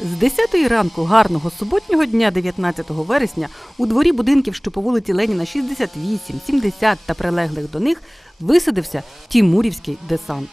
З 10 ранку гарного суботнього дня 19 вересня у дворі будинків, що по вулиці Леніна 68, 70 та прилеглих до них, висадився Тімурівський десант.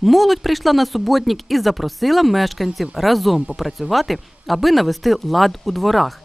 Молодь прийшла на суботник і запросила мешканців разом попрацювати, аби навести лад у дворах.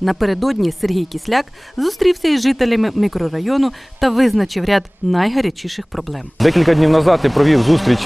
Напередодні Сергій Кісляк зустрівся із жителями мікрорайону та визначив ряд найгарячіших проблем. Декілька днів назад я провів зустріч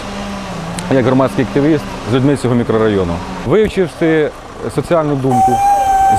як громадський активіст з людьми цього мікрорайону, вивчивши соціальну думку,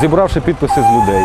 зібравши підписи з людей,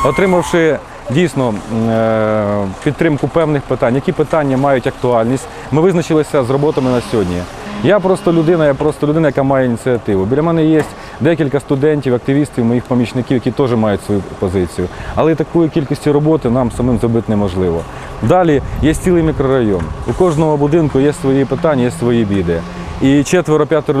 отримавши дійсно е, підтримку певних питань, які питання мають актуальність. Ми визначилися з роботами на сьогодні. Я просто людина, я просто людина, яка має ініціативу. Біля мене є декілька студентів, активістів, моїх помічників, які теж мають свою позицію. Але такої кількості роботи нам самим зробити неможливо. Далі є цілий мікрорайон. У кожного будинку є свої питання, є свої біди. І четверо-п'ятеро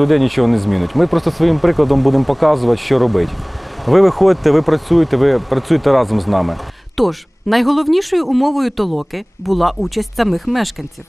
людей нічого не змінить. Ми просто своїм прикладом будемо показувати, що робити. Ви виходите, ви працюєте, ви працюєте разом з нами. Тож найголовнішою умовою толоки була участь самих мешканців.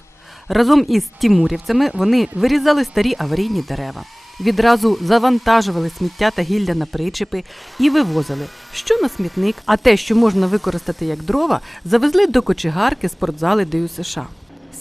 Разом із тімурівцями вони вирізали старі аварійні дерева, відразу завантажували сміття та гілля на причепи і вивозили, що на смітник, а те, що можна використати як дрова, завезли до кочегарки спортзали ДЮСШ. США.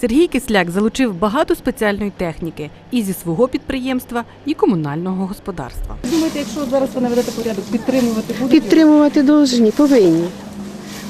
Сергій Кисляк залучив багато спеціальної техніки і зі свого підприємства, і комунального господарства. Думаєте, якщо зараз ви наведете порядок, підтримувати будете? Підтримувати должні, повинні.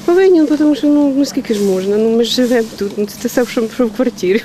Повинні, ну, тому що ну, ну скільки ж можна? Ну ми ж живемо тут, ну це те саме, що, що в квартирі.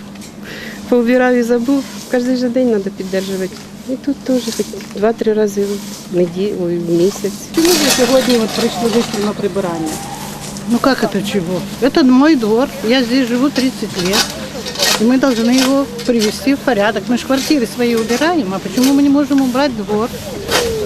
Поубирав і забув, кожен же день треба підтримувати. І тут теж хоч два-три рази в неділю, ой, в місяць. Чому ви сьогодні от прийшли вийшли на прибирання? Ну как это чего? Это мой двор. Я здесь живу 30 лет. И мы должны его привести в порядок. Мы же квартиры свои убираем, а почему мы не можем убрать двор?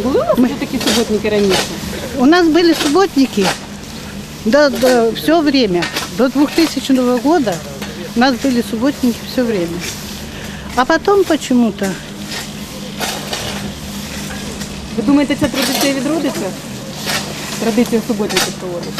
Були у вас вже такі суботники раніше? У нас были субботники до, до, все время. До 2000 года у нас были субботники все время. А потом почему-то Ви думаєте, ця традиція відродиться? Традиція суботників проводити?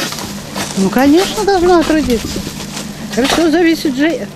Ну, конечно, должно отродиться. Все зависит же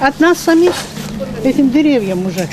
от нас самих, этим деревьям уже.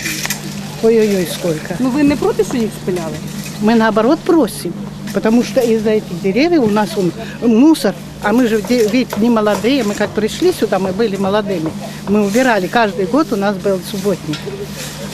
Ой-ой-ой, сколько. Ну ви не проти, що їх спиляли? Мы наоборот просим, потому что из-за этих деревьев у нас он, мусор, а мы же ведь не молодые, мы как пришли сюда, мы были молодыми, мы убирали, каждый год у нас был субботник.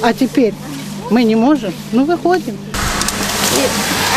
А теперь мы не можем, ну выходим.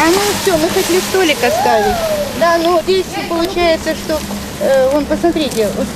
А ну все, мы хотели столик оставить. Да, ну здесь получается, что, э, вон, посмотрите, вот,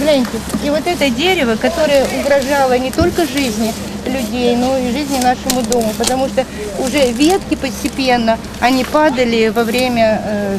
гляньте, и вот это дерево, которое угрожало не только жизни людей, но и жизни нашему дому, потому что уже ветки постепенно, они падали во время э,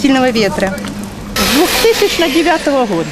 сильного ветра. З 2009 року.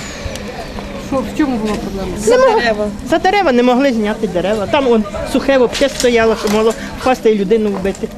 Що, в чому була проблема? За дерева. За дерева не могли зняти дерева. Там он сухе взагалі стояло, що могло впасти і людину вбити.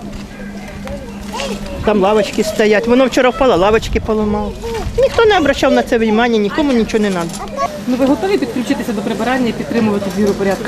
Там лавочки стоять. Воно вчора впало, лавочки поламало. Ніхто не обращав на це увагу, нікому нічого не треба. Ну ви готові підключитися до прибирання і підтримувати звіру порядку?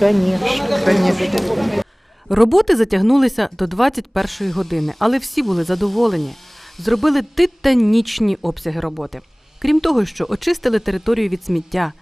Звісно, звісно, звісно. Роботи затягнулися до 21-ї години, але всі були задоволені. Зробили титанічні обсяги роботи. Крім того, що очистили територію від сміття,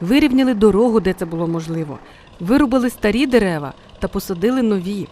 вирівняли дорогу, де це було можливо, вирубали старі дерева та посадили нові.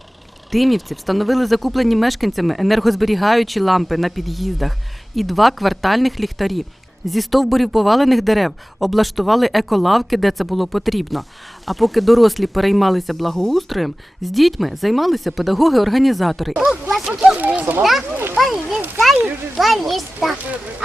Тимівці встановили закуплені мешканцями енергозберігаючі лампи на під'їздах і два квартальних ліхтарі. Зі стовбурів повалених дерев облаштували еколавки, де це було потрібно. А поки дорослі переймалися благоустроєм, з дітьми займалися педагоги-організатори. Глазки да, полезают по листах.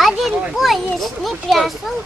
Один поезд не прясул,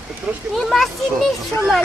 ни машины шума.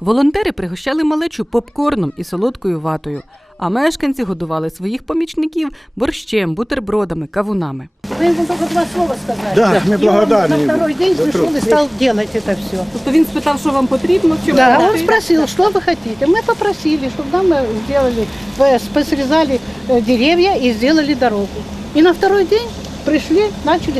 Волонтери пригощали малечу попкорном і солодкою ватою, а мешканці годували своїх помічників борщем, бутербродами, кавунами. Вы ему только два слова сказали. Да, мы И он благодарны на ему второй день за пришел труд. и стал делать это все. Тобто він спитав, що вам потрібно, в чому Да, ви он готові? спросил, что вы хотите. Мы попросили, чтобы нам э, сделали, э, посрезали э, деревья и сделали дорогу. И на второй день пришли, начали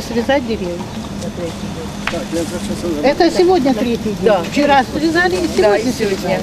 срезать деревья. Это сегодня третий день. Вчера срезали и сегодня. срезали.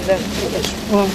О.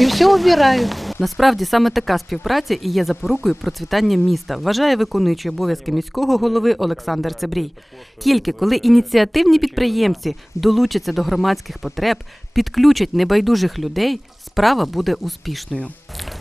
И все убирают. Насправді саме така співпраця і є запорукою процвітання міста, вважає виконуючий обов'язки міського голови Олександр Цебрій. Тільки коли ініціативні підприємці долучаться до громадських потреб, підключать небайдужих людей, справа буде успішною.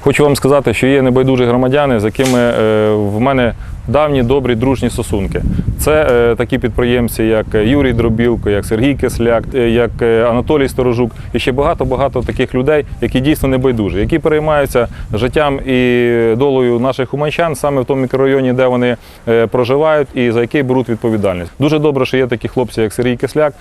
Хочу вам сказати, що є небайдужі громадяни, з якими е, в мене давні добрі дружні стосунки. Це е, такі підприємці, як Юрій Дробілко, як Сергій Кисляк, е, як е, Анатолій Сторожук і ще багато-багато таких людей, які дійсно небайдужі, які переймаються життям і долею наших уманчан саме в тому мікрорайоні, де вони е, проживають, і за який беруть відповідальність. Дуже добре, що є такі хлопці, як Сергій Кисляк,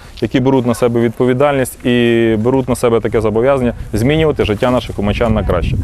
які беруть на себе відповідальність і беруть на себе таке зобов'язання змінювати життя наших уманчан на краще.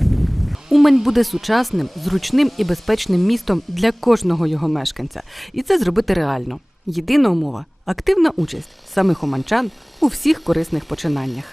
Умань буде сучасним, зручним і безпечним містом для кожного його мешканця. І це зробити реально. Єдина умова активна участь самих уманчан у всіх корисних починаннях.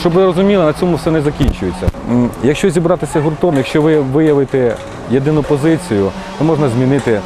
Щоб ви розуміли, на цьому все не закінчується. Якщо зібратися гуртом, якщо ви виявите єдину позицію, то можна змінити,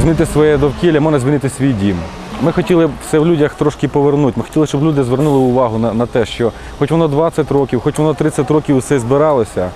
змінити своє довкілля, можна змінити свій дім. Ми хотіли все в людях трошки повернути. Ми хотіли, щоб люди звернули увагу на, на те, що хоч воно 20 років, хоч воно 30 років усе збиралося,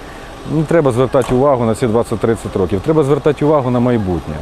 не треба звертати увагу на ці 20-30 років. Треба звертати увагу на майбутнє.